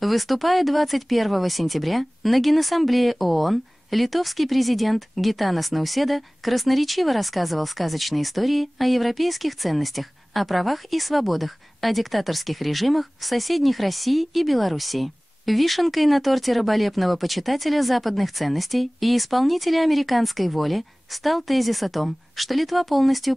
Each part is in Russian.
Выступая 21 сентября на Генассамблее ООН, литовский президент Гитанас Науседа красноречиво рассказывал сказочные истории о европейских ценностях, о правах и свободах, о диктаторских режимах в соседних России и Белоруссии. Вишенкой на торте раболепного почитателя западных ценностей и исполнителя американской воли стал тезис о том, что Литва полностью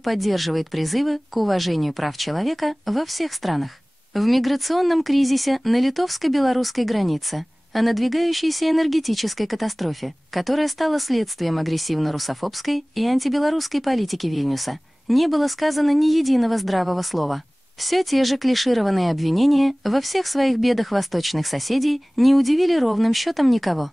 поддерживает призывы к уважению прав человека во всех странах. В миграционном кризисе на литовско-белорусской границе, о надвигающейся энергетической катастрофе, которая стала следствием агрессивно-русофобской и антибелорусской политики Вильнюса, не было сказано ни единого здравого слова. Все те же клишированные обвинения во всех своих бедах восточных соседей не удивили ровным счетом никого.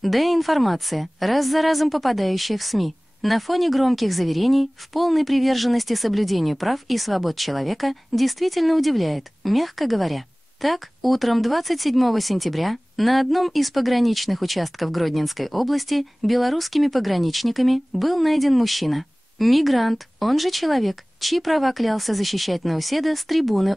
Да и информация, раз за разом попадающая в СМИ, на фоне громких заверений в полной приверженности соблюдению прав и свобод человека действительно удивляет, мягко говоря. Так, утром 27 сентября на одном из пограничных участков Гродненской области белорусскими пограничниками был найден мужчина. Мигрант, он же человек, чьи права клялся защищать Науседа с трибуны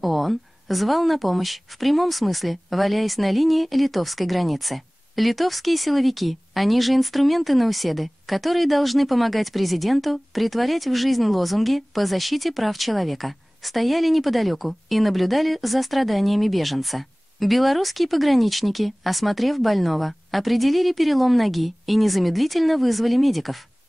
ООН, звал на помощь, в прямом смысле, валяясь на линии литовской границы. Литовские силовики, они же инструменты Науседы, которые должны помогать президенту притворять в жизнь лозунги по защите прав человека, стояли неподалеку и наблюдали за страданиями беженца. Белорусские пограничники, осмотрев больного, определили перелом ноги и незамедлительно вызвали медиков.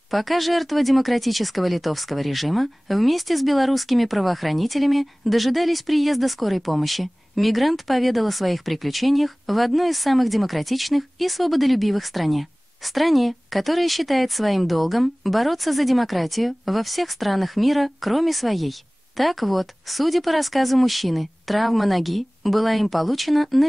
Пока жертва демократического литовского режима вместе с белорусскими правоохранителями дожидались приезда скорой помощи, мигрант поведал о своих приключениях в одной из самых демократичных и свободолюбивых стране. Стране, которая считает своим долгом бороться за демократию во всех странах мира, кроме своей. Так вот, судя по рассказу мужчины, травма ноги была им получена на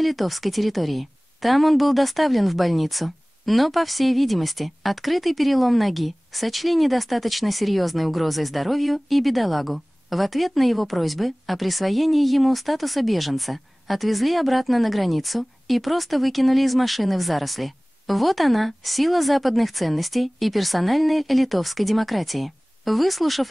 литовской территории. Там он был доставлен в больницу. Но, по всей видимости, открытый перелом ноги сочли недостаточно серьезной угрозой здоровью и бедолагу, в ответ на его просьбы о присвоении ему статуса беженца отвезли обратно на границу и просто выкинули из машины в заросли. Вот она, сила западных ценностей и персональной литовской демократии. Выслушав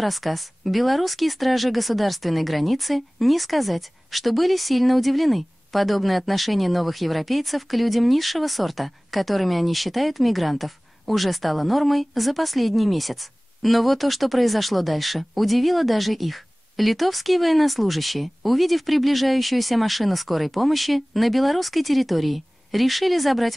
рассказ, белорусские стражи государственной границы не сказать, что были сильно удивлены. Подобное отношение новых европейцев к людям низшего сорта, которыми они считают мигрантов, уже стало нормой за последний месяц. Но вот то, что произошло дальше, удивило даже их. Литовские военнослужащие, увидев приближающуюся машину скорой помощи на белорусской территории, решили забрать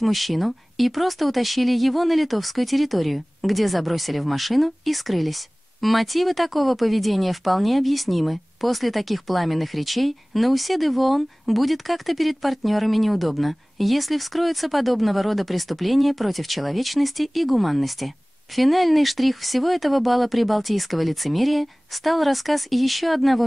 мужчину и просто утащили его на литовскую территорию, где забросили в машину и скрылись. Мотивы такого поведения вполне объяснимы. После таких пламенных речей на уседы в ООН будет как-то перед партнерами неудобно, если вскроется подобного рода преступление против человечности и гуманности. Финальный штрих всего этого бала прибалтийского лицемерия стал рассказ еще одного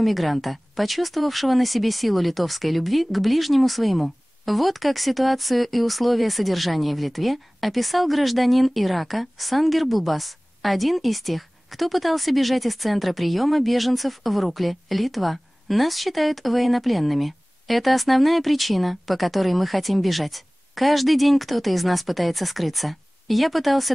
мигранта, почувствовавшего на себе силу литовской любви к ближнему своему. Вот как ситуацию и условия содержания в Литве описал гражданин Ирака Сангер Булбас, один из тех, кто пытался бежать из центра приема беженцев в Рукле, Литва. Нас считают военнопленными. Это основная причина, по которой мы хотим бежать. Каждый день кто-то из нас пытается скрыться. Я пытался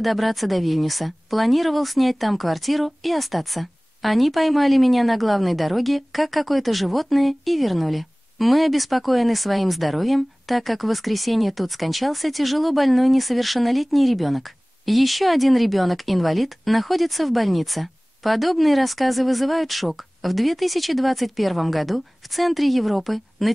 добраться до Вильнюса, планировал снять там квартиру и остаться. Они поймали меня на главной дороге, как какое-то животное, и вернули. Мы обеспокоены своим здоровьем, так как в воскресенье тут скончался тяжело больной несовершеннолетний ребенок. Еще один ребенок-инвалид находится в больнице. Подобные рассказы вызывают шок. В 2021 году в центре Европы, на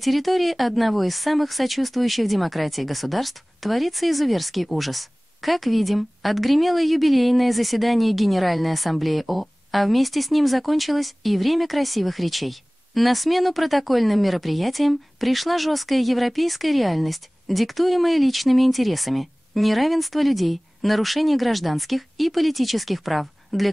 территории одного из самых сочувствующих демократии государств, творится изуверский ужас. Как видим, отгремело юбилейное заседание Генеральной Ассамблеи О, а вместе с ним закончилось и время красивых речей. На смену протокольным мероприятиям пришла жесткая европейская реальность, диктуемая личными интересами, неравенство людей, нарушение гражданских и политических прав, для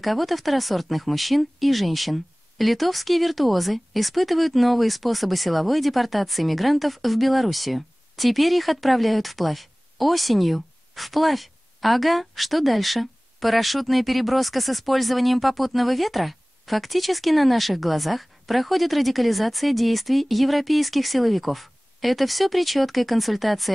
кого-то второсортных мужчин и женщин. Литовские виртуозы испытывают новые способы силовой депортации мигрантов в Белоруссию. Теперь их отправляют вплавь. Осенью. Вплавь. Ага, что дальше? Парашютная переброска с использованием попутного ветра? Фактически на наших глазах проходит радикализация действий европейских силовиков. Это все при четкой консультации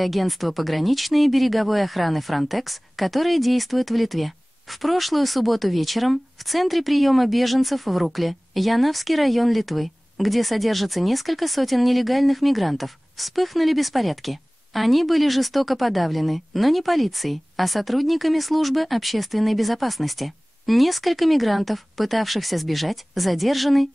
агентства пограничной и береговой охраны Frontex, которое действует в Литве. В прошлую субботу вечером в центре приема беженцев в Рукле, Янавский район Литвы, где содержится несколько сотен нелегальных мигрантов, вспыхнули беспорядки. Они были жестоко подавлены, но не полицией, а сотрудниками службы общественной безопасности. Несколько мигрантов, пытавшихся сбежать, задержаны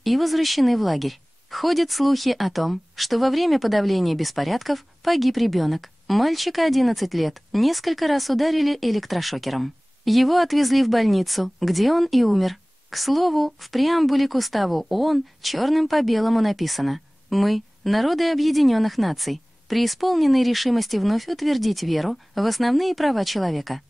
и возвращены в лагерь. Ходят слухи о том, что во время подавления беспорядков погиб ребенок. Мальчика 11 лет несколько раз ударили электрошокером. Его отвезли в больницу, где он и умер. К слову, в преамбуле к уставу ООН черным по белому написано «Мы, народы Объединенных Наций, преисполненные решимости вновь утвердить веру в основные права человека,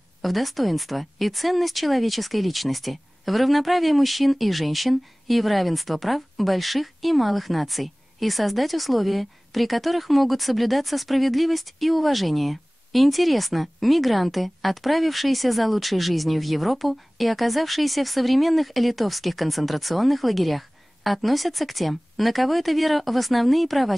в достоинство и ценность человеческой личности, в равноправие мужчин и женщин и в равенство прав больших и малых наций, и создать условия, при которых могут соблюдаться справедливость и уважение. Интересно, мигранты, отправившиеся за лучшей жизнью в Европу и оказавшиеся в современных литовских концентрационных лагерях, относятся к тем, на кого эта вера в основные права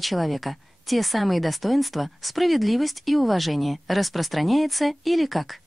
человека — те самые достоинства, справедливость и уважение распространяется или как?